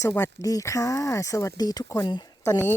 สวัสดีค่ะ สวัสดีทุกคนตอนนี้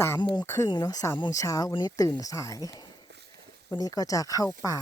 สามโมงครึ่งเนาะสามโมงเช้าวันนี้ตื่นสาย วันนี้ก็จะเข้าป่า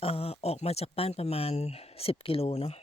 เอ่อออกมาจากบ้านประมาณ 10 กิโลเนาะ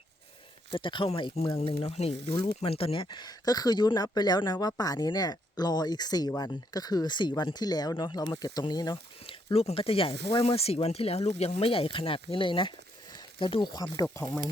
ก็จะเข้ามาอีกเมืองหนึ่งเนาะนี่ดูลูกมันตอนเนี้ยก็คือยุนับไปแล้วนะว่าป่านี้เนี่ยรออีก 4 วันก็คือ 4 วันที่แล้วเนาะเรามาเก็บตรงนี้เนาะลูกมันก็จะใหญ่เพราะว่าเมื่อ 4 วันที่แล้ว ลูกยังไม่ใหญ่ขนาดนี้เลยนะ แล้วดูความดกของมัน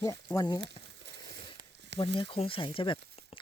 เนี่ยวันนี้ วันนี้คงใสจะแบบ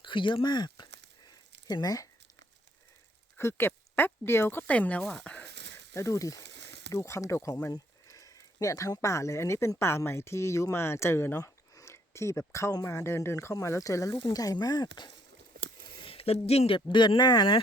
คือเยอะมาก เห็นไหม คือเก็บแป๊บเดียวก็เต็มแล้วอะ่ะ แล้วดูดิ ดูความดกของมัน เนี่ยทั้งป่าเลย อันนี้เป็นป่าใหม่ที่ยุมาเจอเนาะ ที่แบบเข้ามาเดินเดินเข้ามาแล้วเจอแล้วลูกมันใหญ่มาก แล้วยิ่งเดือนเดือนหน้านะ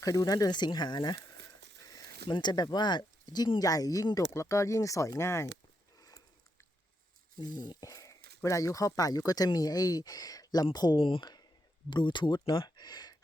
เคยดูนะเดือนสิงหานะ มันจะแบบว่ายิ่งใหญ่ยิ่งดกแล้วก็ยิ่งสอยง่าย นี่ เวลายุเข้าป่ายุก็จะมีไอ้ลำโพงบลูทูธเนาะ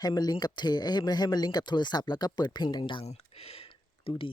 ให้มันลิงก์กับเทให้มันให้มันลิงก์กับโทรศัพท์แล้วก็เปิดเพลงดัง ๆ ดูดิ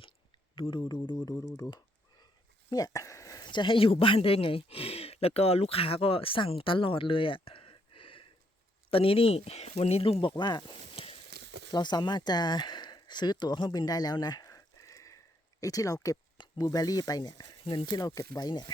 ดูดูดูดูดูดูดูเนี่ยจะให้อยู่บ้านได้ไง แล้วก็ลูกค้าก็สั่งตลอดเลยอะ่ะตอนนี้นี่วันนี้ลุงบอกว่า เราสามารถจะซื้อตั๋วเครื่องบินได้แล้วนะไอ้ที่เราเก็บบลูเบอร์รี่ไปเนี่ย เงินที่เราเก็บไว้เนี่ย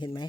เห็นไหม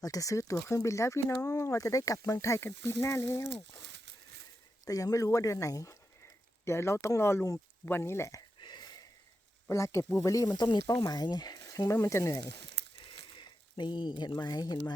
เราจะซื้อตั๋วเครื่องบินแล้วพี่น้อง เราจะได้กลับเมืองไทยกันปีหน้าแล้ว แต่ยังไม่รู้ว่าเดือนไหน เดี๋ยวเราต้องรอลุงวันนี้แหละ เวลาเก็บบลูเบอรี่มันต้องมีเป้าหมายไงถึงแม้มันจะเหนื่อย นี่เห็นไหมเห็นไหม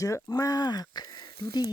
เยอะมาก ดูดิ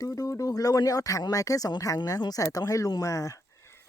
ดูดูดู แล้ววันนี้เอาถังมาแค่สองถังนะ สงสัยต้องให้ลุงมา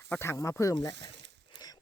เอาถังมาเพิ่มแล้ว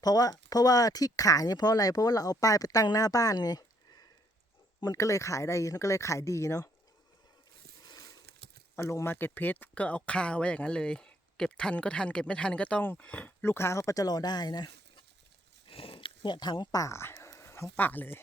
เพราะว่า เพราะว่าที่ขายนี่เพราะอะไร เพราะว่าเราเอาป้ายไปตั้งหน้าบ้านไง มันก็เลยขายได้มันก็เลยขายดีเนาะเอาลงมาเก็ตเพจก็เอาคาไว้อย่างนั้นเลย เก็บทันก็ทัน เก็บไม่ทันก็ต้องลูกค้าเขาก็จะรอได้นะ เนี่ยทั้งป่าทั้งป่าเลย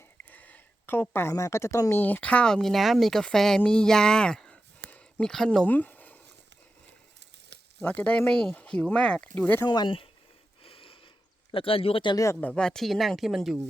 เข้าป่ามาก็จะต้องมีข้าวมีน้ำมีกาแฟมียา มีขนม เราจะได้ไม่หิวมากอยู่ได้ทั้งวัน แล้วก็ยุก็จะเลือกแบบว่าที่นั่งที่มันอยู่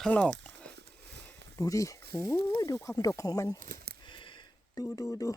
ข้างนอก ดูดิโอ้ดูความดกของมัน ดูดูดู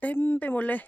เต็มไปหมดเลย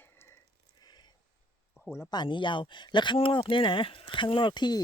โอ้โหแล้วป่านนี้ยาว แล้วข้างนอกเนี่ยนะ ข้างนอกที่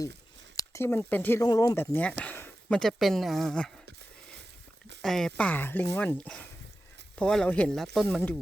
ที่มันเป็นที่โล่งๆแบบเนี้ย มันจะเป็นอ่าไอป่าลิงงอน เพราะว่าเราเห็นแล้วต้นมันอยู่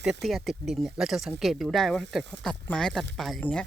เตี้ยๆติดดินเนี่ย เราจะสังเกตดูได้ว่าถ้าเกิดเขาตัดไม้ตัดป่าอย่างเงี้ย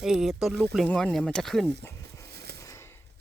ไอ้ต้นลูกลิงงอนเนี่ยมันจะขึ้น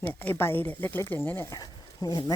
เนี่ยไอ้ใบเนี่ยเล็ก ๆ อย่างเงี้ยเนี่ย นี่เห็นไหม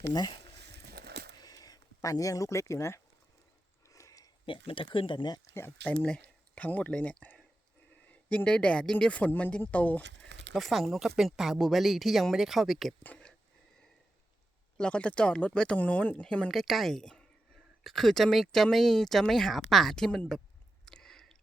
เห็นไหมป่านนี้ยังลูกเล็กอยู่นะ เนี่ยมันจะขึ้นแบบเนี้ยเนี่ยเต็มเลย ทั้งหมดเลยเนี่ย ยิ่งได้แดดยิ่งได้ฝนมันยิ่งโต แล้วฝั่งนู้นก็เป็นป่าบลูเบอร์รี่ที่ยังไม่ได้เข้าไปเก็บ เราก็จะจอดรถไว้ตรงโน้นให้มันใกล้ๆ คือจะไม่จะไม่จะไม่หาป่าที่มันแบบ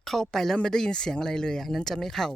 เข้าไปแล้วไม่ได้ยินเสียงอะไรเลยอะนั้นจะไม่เข้า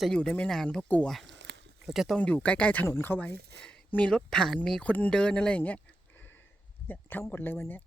จะอยู่ได้ไม่นานเพราะกลัว เราจะต้องอยู่ใกล้ๆถนนเข้าไว้ มีรถผ่านมีคนเดินอะไรอย่างเงี้ยเนี่ยทั้งหมดเลยวันเนี้ย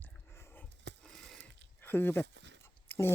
คือแบบนี่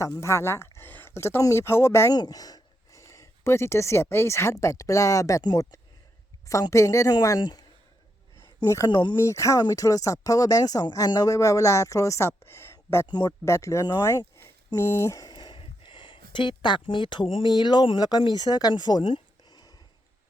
สัมภาระเราจะต้องมี power bank เพื่อที่จะเสียบไอ้ชาร์จแบตเวลาแบตหมด ฟังเพลงได้ทั้งวัน มีขนมมีข้าวมีโทรศัพท์ power bank สองอันเอาไว้เวลาโทรศัพท์ แบตหมด แบตเหลือน้อย มีที่ตักมีถุงมีล่ม แล้วก็มีเสื้อกันฝน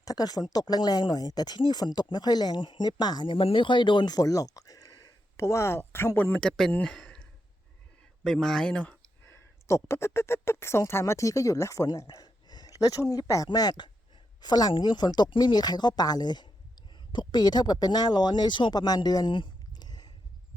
ถ้าเกิดฝนตกแรงๆหน่อย แต่ที่นี่ฝนตกไม่ค่อยแรงในป่าเนี่ยมันไม่ค่อยโดนฝนหรอก เพราะว่าข้างบนมันจะเป็นใบไม้เนาะตกแป๊บแป๊บแป๊บแป๊บแป๊บสองสามนาทีก็หยุดแล้วฝนอะ แล้วช่วงนี้แปลกมากฝรั่งยิ่งฝนตกไม่มีใครเข้าป่าเลย ทุกปีถ้าเกิดเป็นหน้าร้อนในช่วงประมาณเดือน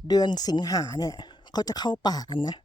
เดือนสิงหาเนี่ยเขาจะเข้าป่ากันนะ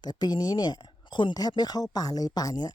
แต่ปีนี้เนี่ย คนแทบไม่เข้าป่าเลยป่าเนี้ย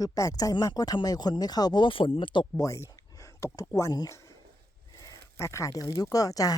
คือแปลกใจมากว่าทำไมคนไม่เข้า เพราะว่าฝนมันตกบ่อย ตกทุกวันไปค่ะเดี๋ยวยุก็จะ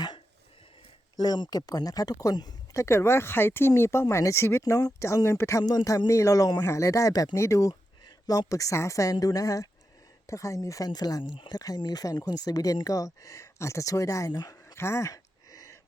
เริ่มเก็บก่อนนะคะ ทุกคน ถ้าเกิดว่าใครที่มีเป้าหมายในชีวิตเนาะจะเอาเงินไปทำโน่นทำนี่เราลองมาหารายได้แบบนี้ดู ลองปรึกษาแฟนดูนะคะ ถ้าใครมีแฟนฝรั่ง ถ้าใครมีแฟนคนสวีเดนก็อาจจะช่วยได้เนาะค่ะ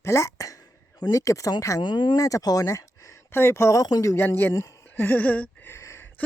ไปละวันนี้เก็บสองถังน่าจะพอนะ ถ้าไม่พอก็คงอยู่ยันเย็น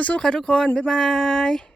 สู้ๆค่ะทุกคน บ๊ายบาย